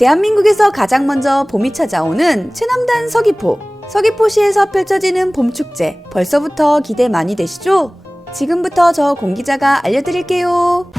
대한민국에서 가장 먼저 봄이 찾아오는 최남단 서귀포. 서귀포시에서 펼쳐지는 봄축제. 벌써부터 기대 많이 되시죠? 지금부터 저 공기자가 알려드릴게요.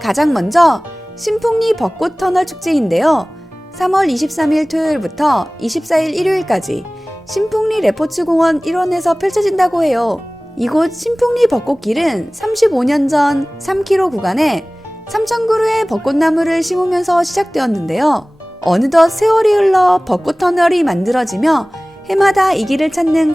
가장 먼저 신풍리 벚꽃 터널 축제인데요. 3월 23일 토요일부터 24일 일요일까지 신풍리 레포츠 공원 일원에서 펼쳐진다고 해요. 이곳 신풍리 벚꽃길은 35년 전 3km 구간에 3,000그루의 벚꽃나무를 심으면서 시작되었는데요. 어느덧 세월이 흘러 벚꽃 터널이 만들어지며 해마다 이 길을 찾는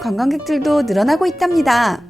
관광객들도 늘어나고 있답니다.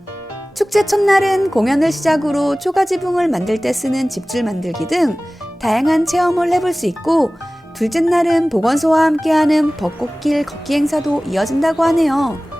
축제 첫날은 공연을 시작으로 초가지붕을 만들 때 쓰는 집줄 만들기 등 다양한 체험을 해볼 수 있고 둘째 날은 보건소와 함께하는 벚꽃길 걷기 행사도 이어진다고 하네요.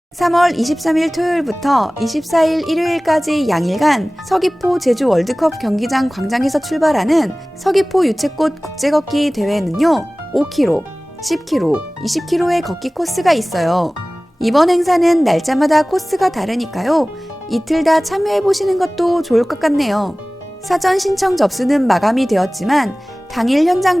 3월 23일 토요일부터 24일 일요일까지 양일간 서귀포 제주 월드컵 경기장 광장에서 출발하는 서귀포 유채꽃 국제걷기 대회는요, 5km, 10km, 20km의 걷기 코스가 있어요. 이번 행사는 날짜마다 코스가 다르니까요, 이틀 다 참여해보시는 것도 좋을 것 같네요. 사전 신청 접수는 마감이 되었지만 당일 현장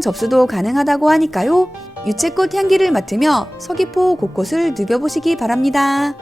접수도 가능하다고 하니까요. 유채꽃 향기를 맡으며 서귀포 곳곳을 누벼보시기 바랍니다.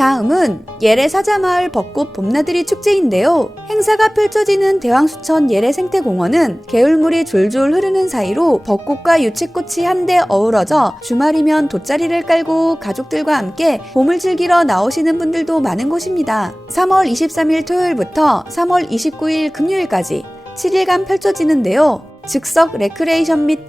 다음은 예래 사자마을 벚꽃 봄나들이 축제인데요. 행사가 펼쳐지는 대왕수천 예래 생태공원은 개울물이 졸졸 흐르는 사이로 벚꽃과 유채꽃이 한데 어우러져 주말이면 돗자리를 깔고 가족들과 함께 봄을 즐기러 나오시는 분들도 많은 곳입니다. 3월 23일 토요일부터 3월 29일 금요일까지 7일간 펼쳐지는데요. 즉석 레크레이션 및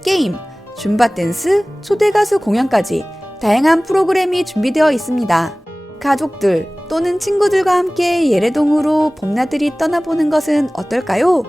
게임, 줌바 댄스, 초대 가수 공연까지 다양한 프로그램이 준비되어 있습니다. 가족들 또는 친구들과 함께 예래동으로 봄나들이 떠나보는 것은 어떨까요?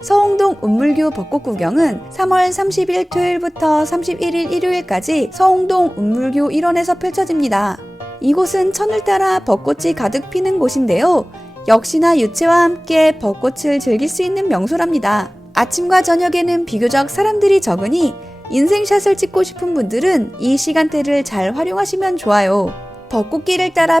서홍동 운물교 벚꽃 구경은 3월 30일 토요일부터 31일 일요일까지 서홍동 운물교 일원에서 펼쳐집니다. 이곳은 천을 따라 벚꽃이 가득 피는 곳인데요. 역시나 유채와 함께 벚꽃을 즐길 수 있는 명소랍니다. 아침과 저녁에는 비교적 사람들이 적으니 인생샷을 찍고 싶은 분들은 이 시간대를 잘 활용하시면 좋아요. 벚꽃길을 따라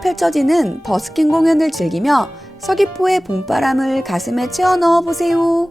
펼쳐지는 버스킹 공연을 즐기며 서귀포의 봄바람을 가슴에 채워 넣어 보세요.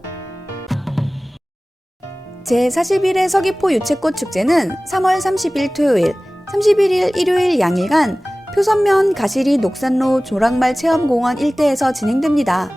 제41회 서귀포 유채꽃 축제는 3월 30일 토요일, 31일 일요일 양일간 표선면 가시리 녹산로 조랑말 체험공원 일대에서 진행됩니다.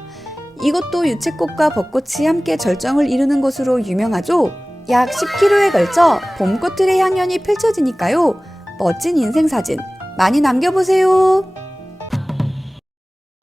이곳도 유채꽃과 벚꽃이 함께 절정을 이루는 곳으로 유명하죠. 약 10km에 걸쳐 봄꽃들의 향연이 펼쳐지니까요. 멋진 인생 사진 많이 남겨보세요.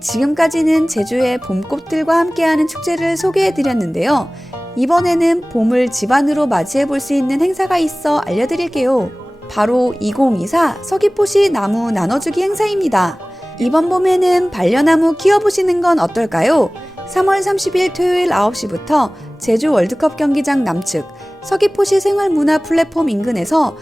지금까지는 제주의 봄꽃들과 함께하는 축제를 소개해드렸는데요. 이번에는 봄을 집안으로 맞이해 볼 수 있는 행사가 있어 알려드릴게요. 바로 2024 서귀포시 나무 나눠주기 행사입니다. 이번 봄에는 반려나무 키워보시는 건 어떨까요? 3월 30일 토요일 9시부터 제주 월드컵 경기장 남측 서귀포시 생활문화 플랫폼 인근에서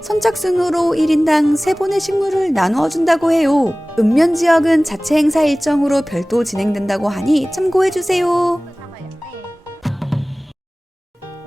선착순으로 1인당 3본의 식물을 나누어 준다고 해요. 읍면 지역은 자체 행사 일정으로 별도 진행된다고 하니 참고해 주세요.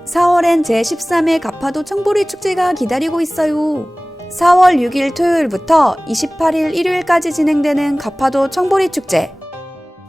4월엔 제13회 가파도 청보리 축제가 기다리고 있어요. 4월 6일 토요일부터 28일 일요일까지 진행되는 가파도 청보리 축제.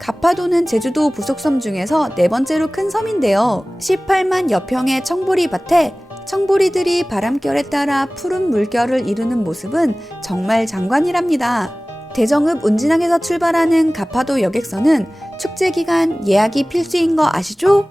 가파도는 제주도 부속섬 중에서 네 번째로 큰 섬인데요. 18만 여평의 청보리 밭에 청보리들이 바람결에 따라 푸른 물결을 이루는 모습은 정말 장관이랍니다. 대정읍 운진항에서 출발하는 가파도 여객선은 축제 기간 예약이 필수인 거 아시죠?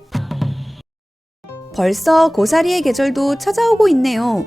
벌써 고사리의 계절도 찾아오고 있네요.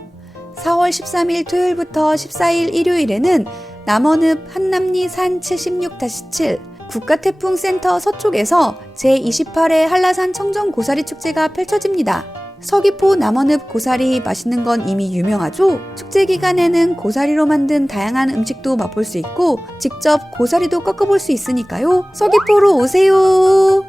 4월 13일 토요일부터 14일 일요일에는 남원읍 한남리 산 76-7 국가태풍센터 서쪽에서 제28회 한라산 청정 고사리 축제가 펼쳐집니다. 서귀포 남원읍 고사리 맛있는 건 이미 유명하죠? 축제 기간에는 고사리로 만든 다양한 음식도 맛볼 수 있고 직접 고사리도 꺾어볼 수 있으니까요. 서귀포로 오세요.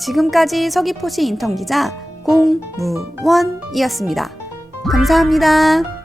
지금까지 서귀포시 인턴 기자 공무원이었습니다. 감사합니다.